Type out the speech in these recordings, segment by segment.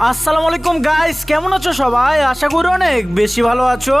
আসসালামু আলাইকুম গাইস কেমন আছো সবাই? আশা করি অনেক বেশি ভালো আছো।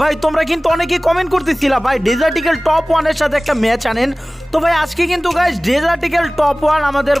ভাই, তোমরা কিন্তু অনেকেই কমেন্ট করতেছিলা, ভাই ডেজার্টিক্যাল টপ ওয়ানের সাথে একটা ম্যাচ আনেন। তো ভাই, আজকে কিন্তু গাইস ডেজার্টিক্যাল টপ ওয়ান আমাদের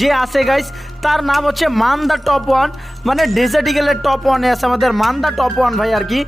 যে আছে গাইস তার নাম হচ্ছে মান্দা টপ ওয়ান মানে ডেজার্টিক্যালের টপ ওয়ানে আছে আমাদের মান্দা টপ ওয়ান ভাই, আর কি।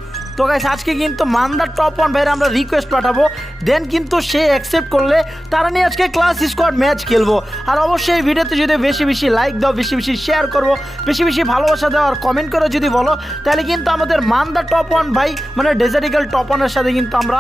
তো গাইস আজকে কিন্তু মান্দার টপ ওয়ান ভাইয়ের আমরা রিকোয়েস্ট পাঠাবো। দেন কিন্তু সে অ্যাকসেপ্ট করলে তারা নিয়ে আজকে ক্লাস স্কোয়াড ম্যাচ খেলব। আর অবশ্যই এই ভিডিওতে যদি বেশি বেশি লাইক দাও, বেশি বেশি শেয়ার করব, বেশি বেশি ভালোবাসা দাও আর কমেন্ট করে যদি বলো, তাহলে কিন্তু আমাদের মান্দা টপ ওয়ান ভাই মানে ডেজার্টিক্যাল টপ ওয়ানের সাথে কিন্তু আমরা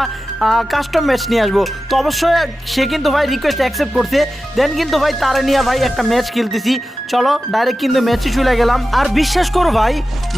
কাস্টম ম্যাচ নিয়ে আসব। তো অবশ্যই সে কিন্তু ভাই রিকোয়েস্ট অ্যাকসেপ্ট করছে। দেন কিন্তু ভাই তারা নিয়ে ভাই একটা ম্যাচ খেলতেছি। চলো ডাইরেক্ট কিন্তু ম্যাচে চলে গেলাম। আর বিশ্বাস করো ভাই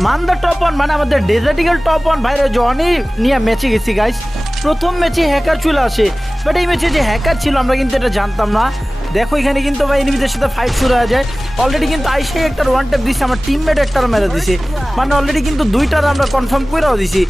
মান্দা টপ ওয়ান মানে আমাদের ডেজার্টিক্যাল টপ ওয়ান ভাইরে জনই নিয়ে ম্যাচে গেছি গাইস প্রথম ম্যাচে হ্যাকার চলে আসে। বাট এই ম্যাচে যে হ্যাকার ছিল, আমরা কিন্তু এটা জানতাম না। দেখো, এখানে কিন্তু ভাই এনিমিদের সাথে ফাইট শুরু হয়ে যায়। অলরেডি কিন্তু আইসে একটা ওয়ান ট্যাপ দিছে, আমার টিমমেট একটা মেরে দিছে। মানে অলরেডি কিন্তু দুইটার আমরা কনফার্ম করেও দিছি।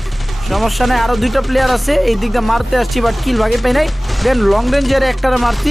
সমস্যা নেই আরও দুইটা প্লেয়ার আছে। এই দিকটা মারতে আসছি বাট কিল ভাগে পাই নাই। দেন লং রেঞ্জের একটারে মারছি।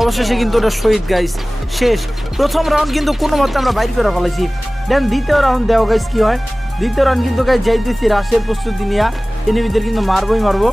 অবশেষে কিন্তু ওটা শহীদ গাইস শেষ। প্রথম রাউন্ড কিন্তু কোনো মতে আমরা বাইর করে ফেলেছি দেন দ্বিতীয় রাউন্ড দেওয়া গাইস কি হয়? দ্বিতীয় রান কিন্তু গাইস যাইতেছি রাশের প্রস্তুতি নিয়ে। এনিমিদের কিন্তু মারবই মারবো।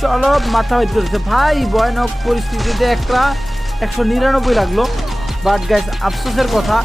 চলো, মাথা বাইর করেছে ভাই, ভয়ানক পরিস্থিতিতে একটা একশো নিরানব্বই লাগল। বাট গাইস আফসোসের কথা,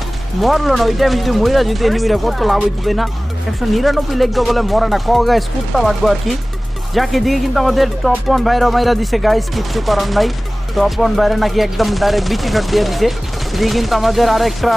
মরলো না। ওই টাইমে যদি মহিলা যদি এনিমিরা কত লাভ হইতে, তাই না? একশো নিরানব্বই লেগবে বলে মরে না। ক গাইস কুত্তা ভাগ্য আর কি। যাকে দিকে কিন্তু আমাদের টপ ওয়ান ভাইরা মাইরা দিছে। গাইস কিচ্ছু করার নাই। টপ ওয়ান বাইরে নাকি একদম ডাইরেক্ট বিচি শট দিয়ে দিছে। এদিকে কিন্তু আমাদের আরেকটা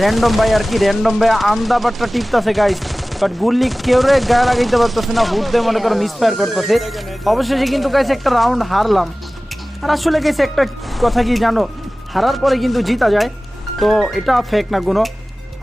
র্যান্ডম ভাই আর কি র্যান্ডম ভাই আন্দাবারটা টিপতেছে গাইস বাট গুল্লি কেউ রে গায়ে লাগাইতে পারতেছে না হুট দিয়ে মনে করো মিসফায়ার করতেছে। অবশেষে কিন্তু গাইস একটা রাউন্ড হারলাম। আর আসলে গেছে একটা কথা কি জানো? হারার পরে কিন্তু জিতা যায়। তো এটা ফেক না কোনো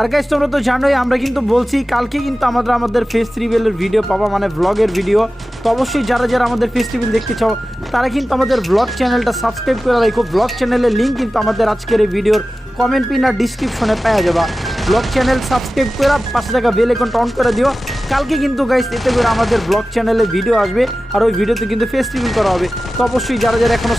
আর গাইস তোমরা তো জানোই, আমরা কিন্তু বলছি, কালকে কিন্তু আমাদের আমাদের ফেস রিভেলের ভিডিও পাবা মানে ব্লগের ভিডিও তো অবশ্যই যারা যারা আমাদের ফেস রিভিল দেখতে চাও, তারা কিন্তু আমাদের ব্লগ চ্যানেলটা সাবস্ক্রাইব করে রাখো। ব্লগ চ্যানেলের লিঙ্ক কিন্তু আমাদের আজকের এই ভিডিওর কমেন্ট পিন আর ডিসক্রিপশনে পাওয়া যাবা। ব্লগ চ্যানেল সাবস্ক্রাইব করে পাশে থাকা বেল আইকনটা অন করে দিও। কালকে কিন্তু গাইস এতে করে আমাদের ব্লগ চ্যানেলে ভিডিও আসবে, আর ওই ভিডিওতে কিন্তু ফেস রিভিল করা হবে। তো অবশ্যই যারা যারা এখনও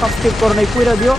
সাবস্ক্রাইব করে নাই, কইরা দিও।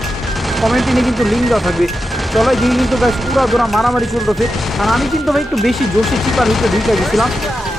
কমেন্ট পিনে কিন্তু লিঙ্ক দেওয়া থাকবে। চলো দিকে কিন্তু গাছ পুরো দোরা মারামারি চলতেছে। আর আমি কিন্তু ভাই একটু বেশি জোশে চিপার ভিতরে ঢুকে গেছিলাম।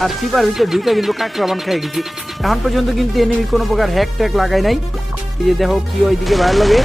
আর চিপার ভিতরে ঢুকে কিন্তু কাঁকড়া বান খেয়ে গেছি। এখন পর্যন্ত কিন্তু এনেমি কোনো প্রকার হ্যাক ট্যাক লাগাই নাই। এই যে দেখো কি ওইদিকে ভালো লাগে।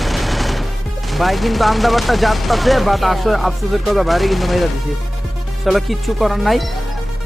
ভাই কিন্তু আন্দাবারটা যাত্রাছে বাট আসলে আফসোসের কথা বাইরে কিন্তু মেরা দিছে। চলো কিচ্ছু করার নাই।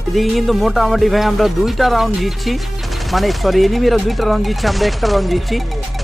এদিকে কিন্তু মোটামুটি ভাই আমরা দুইটা রাউন্ড জিতছি। মানে সরি এনিমিরা দুইটা রাউন্ড জিতছে, আমরা একটা রাউন্ড জিতছি।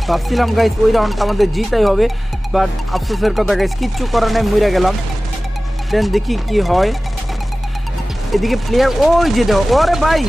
ভাবছিলাম গাইস ওই রাউন্ডটা আমাদের জিতাই হবে। বাট আফসোসের কথা গাইস কিচ্ছু করার নাই মরে গেলাম। দেন দেখি কি হয়। এদিকে প্লেয়ার ওই যে দেখো, ওরে ভাই!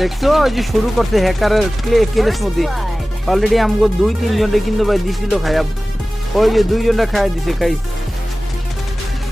দেখছ, ওই যে শুরু করছে হ্যাকারের ক্লে কেলেস মধ্যে। অলরেডি আমাকে দুই তিনজনটা কিন্তু ভাই দিছিল খাইয়া ওই যে দুইজনটা খাইয়া দিছে গাইস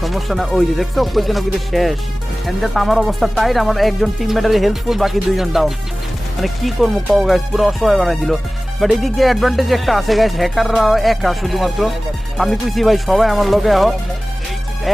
সমস্যা না, ওই যে দেখছ কইজন কিন্তু শেষ। এন্ড আমার অবস্থা টাইট আমার একজন টিম মেটারে হেল্পফুল বাকি দুইজন ডাউন মানে কি করব কও গাইস পুরো অসহায় বানাই দিল। বাট এদিক দিয়ে অ্যাডভান্টেজ একটা আছে গাইস হ্যাকাররা একা শুধুমাত্র। আমি কইছি ভাই সবাই আমার লগে আহ।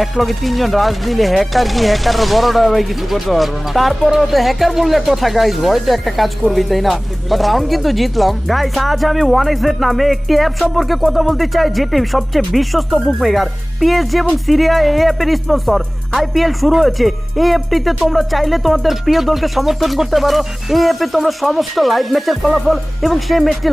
এক লগে তিনজন রাজ দিলে হ্যাকার কি হ্যাকার বড়টা ভাই কিছু করতে পারব না। তারপরেও তো হ্যাকার বললে কথা গাইস হয়তো একটা কাজ করবি তাই না? বাট রাউন্ড কিন্তু জিতলাম। গাইস আজ আমি ওয়ান এক্সেট নামে একটি অ্যাপ সম্পর্কে কথা বলতে চাই যেটি সবচেয়ে বিশ্বস্ত বুকমেকার পিএসজি এবং সিরিয়া এই অ্যাপের স্পন্সর আইপিএল শুরু হয়েছে। এই অ্যাপটিতে তোমরা চাইলে তোমাদের প্রিয় দলকে সমর্থন করতে পারো। এই অ্যাপে তোমরা সমস্ত লাইভ ম্যাচের ফলাফল এবং সেই ম্যাচটি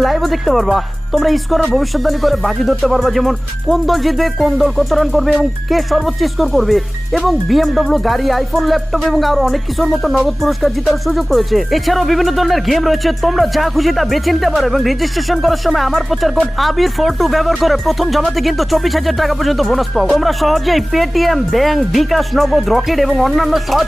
লাইভও দেখতে পারবা। তোমরা স্কোরের ভবিষ্যৎবাণী করে বাজি ধরতে পারবা যেমন কোন দল জিতবে, কোন দল কত রান করবে এবং কে সর্বোচ্চ স্কোর করবে। এবং বিএমডব্লিউ গাড়ি আইফোন ল্যাপটপ এবং আরও অনেক কিছুর মতো নগদ পুরস্কার জেতার সুযোগ রয়েছে। এছাড়াও বিভিন্ন ধরনের গেম রয়েছে। তোমরা যা খুশি তা বেছে নিতে পারো এবং রেজিস্ট্রেশন করার সময় আমার প্রচার কোড আবির ফোর টু ব্যবহার করে প্রথম জমাতে কিন্তু চব্বিশ হাজার টাকা পর্যন্ত বোনাস পাও। তোমরা সহজেই পেটিএম ব্যাংক বিকাশ, নগদ, রকেট এবং অন্যান্য সহজ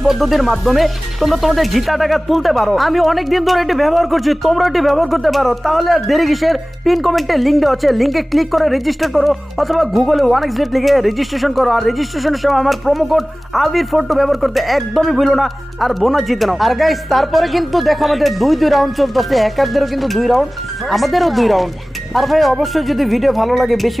পদ্ধতির মাধ্যমে তোমরা তোমাদের জিতা টাকা তুলতে পারো। আমি অনেক দিন ধরে এটি ব্যবহার করছি তোমরা এটি ব্যবহার করতে পারো। তাহলে আর দেরি কিসের? পিন কমেন্টে লিঙ্ক দেওয়া আছে। লিঙ্কে ক্লিক করে রেজিস্টার করো অথবা গুগলে ওয়ান এক্স ডেট লিখে রেজিস্ট্রেশন করো। আর রেজিস্ট্রেশনের সময় আমার promo code Abir four two ব্যবহার করতে একদমই ভুলো না আর বোনাস জিতে নাও। আর গাইস তারপরে কিন্তু দেখো আমাদের দুই দুই রাউন্ড চলতেছে। হ্যাকারদেরও কিন্তু দুই রাউন্ড আমাদেরও দুই রাউন্ড আর ভাই, অবশ্যই যদি ভিডিও ভালো লাগে, বেশি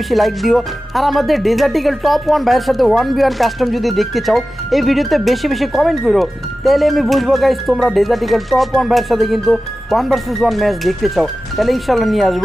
বেশি লাইক দিও। আর আমাদের ডেজার্টিকেল টপ ওয়ান ভাইয়ের সাথে ওয়ান বি ওয়ান কাস্টম যদি দেখতে চাও, এই ভিডিওতে বেশি বেশি কমেন্ট করো। তাহলে আমি বুঝব গাইস তোমরা ডেজার্টিকেল টপ ওয়ান ভাইয়ের সাথে কিন্তু ওয়ান ভার্সেস ওয়ান ম্যাচ দেখতে চাও। তাহলে ইনশাল্লাহ নিয়ে আসব।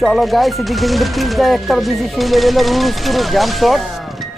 চলো গাইস এদিকে কিন্তু পিজ্জা একটা দিয়েছি সেই লেভেলের উরুস টুরুস জাম শট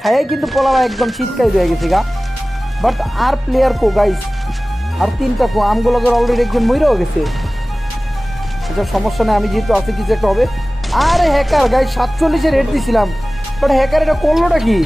খাইয়ে কিন্তু পোলাবা একদম শীতকাল হয়ে গেছে গা। বাট আর প্লেয়ার কো গাইস আর তিনটা কো, আমগুলোকে অলরেডি একজন মইরাও গেছে। এটা সমস্যা নেই, আমি যেহেতু আছে কিছু একটা হবে। আরে হ্যাকার গাই সাতচল্লিশে রেট দিছিলাম। বাট হ্যাকার এটা করলোটা কি?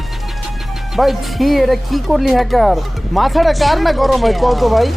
ভাই, ছি, এটা কি করলি হ্যাকার মাথাটা কার না গরম হয় কত ভাই?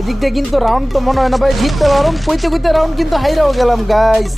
এদিক দিয়ে কিন্তু রাউন্ড তো মনে হয় না ভাই, জিততে পারম, কইতে কইতে রাউন্ড কিন্তু হাইরাও গেলাম গাইস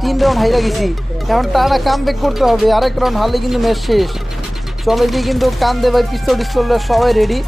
তিন রাউন্ড হাইরা গেছি। এখন টানা কাম ব্যাক করতে হবে, আরেক রাউন্ড হারলে কিন্তু ম্যাচ শেষ। চলে দিয়ে কিন্তু কান্দে ভাই পিস্তল টিস্তল সবাই রেডি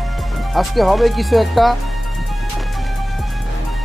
আজকে হবে কিছু একটা।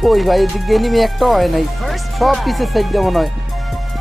ওই ভাই, এদিক এনিমি একটাও হয় নাই। সব পিসের সাইড দিয়ে নয়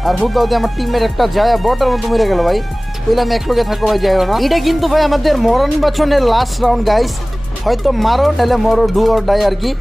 আর আর হুদাউতে আমার টিমের একটা যায় বটার মতো মরে গেল ভাই। কইলাম এক লোকে থাকো ভাই, যাইও না। এটা কিন্তু ভাই আমাদের মরণ বাছনের লাস্ট রাউন্ড গাইস হয়তো মারো, নাহলে মরো ডু অর ডাই আর কি।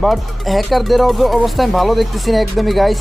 বাট হ্যাকারদের অব- অবস্থা আমি ভালো দেখতেছি না একদমই গাইস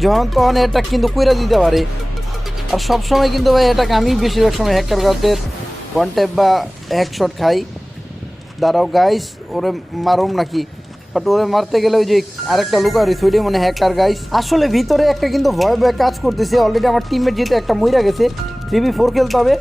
যখন তখন এটা কিন্তু কইরা দিতে পারে। আর সব সময় কিন্তু ভাই এটাকে আমি বেশিরভাগ সময় হ্যাকার গাতের ওয়ান ট্যাপ বা হ্যাক শট খাই। দাঁড়াও গাইস ওরে মারুম নাকি? বাট ওরে মারতে গেলে ওই যে আরেকটা লুকা রয়েছে, ওইটাই মনে হ্যাকার গাইস আসলে ভিতরে একটা কিন্তু ভয় ভয় কাজ করতেছে অলরেডি আমার টিমমেট যেহেতু একটা মইরা গেছে থ্রি ফোর খেলতে হবে।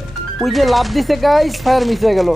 ওই যে লাভ দিছে গাইস ফায়ার মিস হয়ে গেল।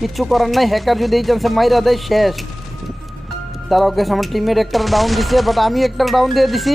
কিচ্ছু করার নাই হ্যাকার যদি এই চান্সে মাইরা দেয়, শেষ। তারাও গেছে আমার টিমমেট একটা ডাউন দিছে বাট আমি একটা ডাউন দিয়ে দিছি।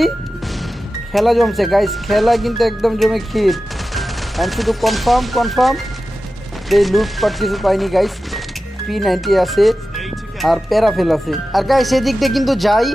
খেলা জমছে গাইস খেলা কিন্তু একদম জমে ক্ষীর। আমি শুধু কনফার্ম কনফার্ম এই লুটপাট কিছু পাইনি গাইস পি নাইনটি আছে। আর প্যারাফেল আছে। আর গাইস এদিক দিয়ে কিন্তু যাই।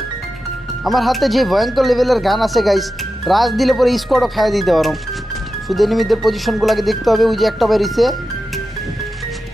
আমার হাতে যে ভয়ঙ্কর লেভেলের গান আছে গাইস রাজ দিলে পরে স্কোয়াডও খাইয়ে দিতে পারো। শুধু এনিমিদের পজিশনগুলোকে দেখতে হবে, ওই যে একটা বেরিয়েছে।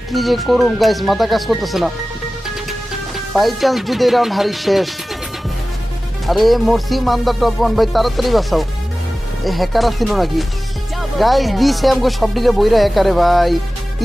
কি যে করুম গাইস মাথা কাজ করতেছে না। বাই চান্স যদি এই রাউন্ড হারি শেষ। আরে মরসি মান্দা টপ ওয়ান ভাই, তাড়াতাড়ি বাঁচাও। এ হ্যাকার ছিল নাকি? গাইস দিছে আমাকে সব দিকে বইরা হ্যাকারে ভাই।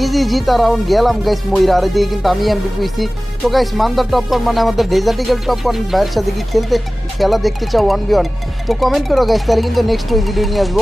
ইজি জিতা রাউন্ড গেলাম গাইস ময়ূর। দিয়ে কিন্তু আমি এমপি পুইছি তো গাইস মান্দা টপ ওয়ান মানে আমাদের ডেজার্টিক্যাল টপ ওয়ান ভাইয়ের সাথে কি খেলতে খেলা দেখতে চাও ওয়ান বি ওয়ান তো কমেন্ট করো গাইস তাহলে কিন্তু নেক্সট ওই ভিডিও নিয়ে আসব।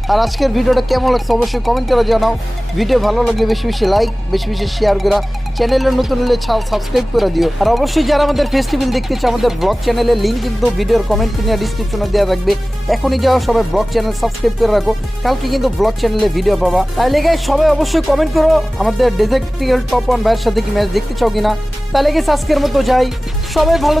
আর আজকের ভিডিওটা কেমন লাগছে অবশ্যই কমেন্ট করে জানাও। ভিডিও ভালো লাগলে বেশি বেশি লাইক বেশি বেশি শেয়ার করা চ্যানেলে নতুন হলে সাবস্ক্রাইব করে দিও। আর অবশ্যই যারা আমাদের ফেস্টিভ্যাল দেখতে চাও, আমাদের ব্লগ চ্যানেলের লিঙ্ক কিন্তু ভিডিওর কমেন্ট নিয়ে ডিসক্রিপশনে দেওয়া থাকবে। এখনই যাও, সবাই ব্লগ চ্যানেল সাবস্ক্রাইব করে রাখো। কালকে কিন্তু ব্লগ চ্যানেলে ভিডিও পাবা। তাইলে গাই সবাই অবশ্যই কমেন্ট করো, আমাদের ডেজেক্টিক্যাল টপ ওয়ান ভাইয়ের সাথে কি ম্যাচ দেখতে চাও কিনা। তাহলে গেছে আজকের মতো যাই। সবাই ভালো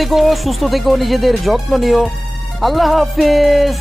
থেকো, সুস্থ থেকো, নিজেদের যত্ন নিও। আল্লাহ হাফেজ।